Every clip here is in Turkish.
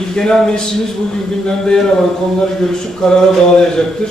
İl Genel Meclisimiz bugün gündemde yer alan konuları görüşüp karara bağlayacaktır.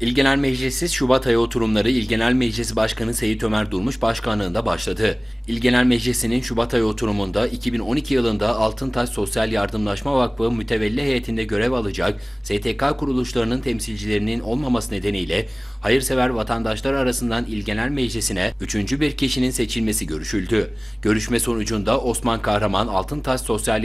İl Genel Meclisi Şubat ayı oturumları İl Genel Meclisi Başkanı Seyit Ömer Durmuş başkanlığında başladı. İl Genel Meclisi'nin Şubat ayı oturumunda 2012 yılında Altıntaş Sosyal Yardımlaşma Vakfı mütevelli heyetinde görev alacak STK kuruluşlarının temsilcilerinin olmaması nedeniyle hayırsever vatandaşlar arasından İl Genel Meclisi'ne üçüncü bir kişinin seçilmesi görüşüldü. Görüşme sonucunda Osman Kahraman Altıntaş Sosyal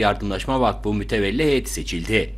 Yardımlaşma Vakfı mütevelli heyeti seçildi.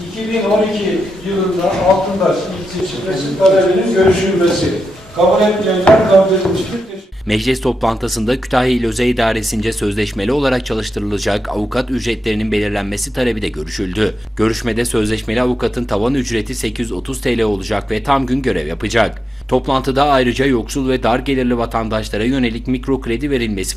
2012 yılında Altıntaş il seçilmesi talebinin görüşülmesi. Kabul etmeyenler kabul edilmiştir. Meclis toplantısında Kütahya İl Özel İdaresi'nce sözleşmeli olarak çalıştırılacak avukat ücretlerinin belirlenmesi talebi de görüşüldü. Görüşmede sözleşmeli avukatın tavan ücreti 830 TL olacak ve tam gün görev yapacak. Toplantıda ayrıca yoksul ve dar gelirli vatandaşlara yönelik mikro kredi verilmesi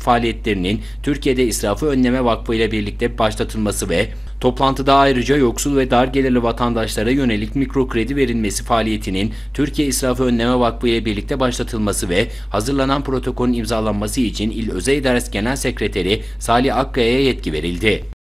faaliyetlerinin Türkiye'de İsrafı Önleme Vakfı ile birlikte başlatılması ve Toplantıda ayrıca yoksul ve dar gelirli vatandaşlara yönelik mikro kredi verilmesi faaliyetinin Türkiye İsrafı Önleme Vakfı ile birlikte başlatılması ve hazırlanan protokolün imzalanması için İl Özel İdaresi Genel Sekreteri Salih Akkaya'ya yetki verildi.